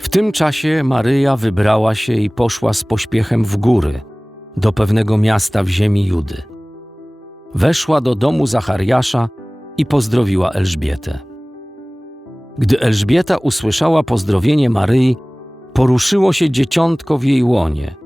W tym czasie Maryja wybrała się i poszła z pośpiechem w góry, do pewnego miasta w ziemi Judy. Weszła do domu Zachariasza i pozdrowiła Elżbietę. Gdy Elżbieta usłyszała pozdrowienie Maryi, poruszyło się dzieciątko w jej łonie,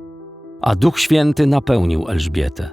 a Duch Święty napełnił Elżbietę.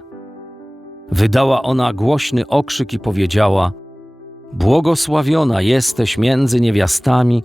Wydała ona głośny okrzyk i powiedziała: Błogosławiona jesteś między niewiastami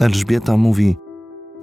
Elżbieta mówi: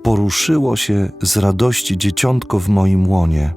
Poruszyło się z radości dzieciątko w moim łonie.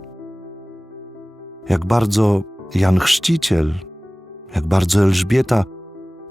Jak bardzo Jan Chrzciciel, jak bardzo Elżbieta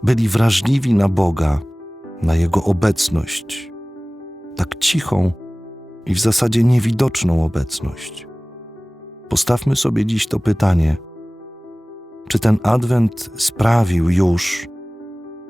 byli wrażliwi na Boga, na Jego obecność, tak cichą i w zasadzie niewidoczną obecność. Postawmy sobie dziś to pytanie: czy ten adwent sprawił już,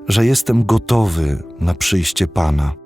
że jestem gotowy na przyjście Pana?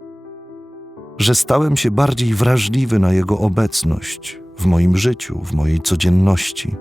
Że stałem się bardziej wrażliwy na Jego obecność w moim życiu, w mojej codzienności?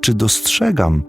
Czy dostrzegam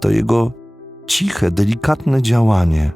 to Jego ciche, delikatne działanie?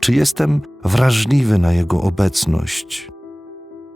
Czy jestem wrażliwy na Jego obecność?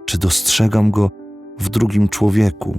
Czy dostrzegam Go w drugim człowieku?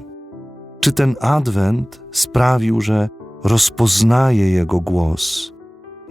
Czy ten adwent sprawił, że rozpoznaję Jego głos,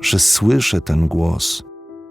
że słyszę ten głos,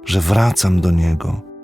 że wracam do Niego?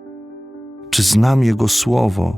Czy znam Jego słowo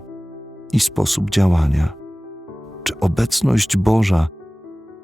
i sposób działania? Czy obecność Boża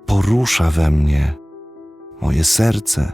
porusza we mnie moje serce?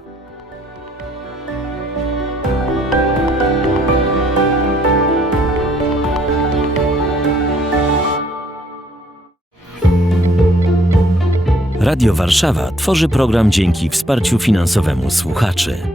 Radio Warszawa tworzy program dzięki wsparciu finansowemu słuchaczy.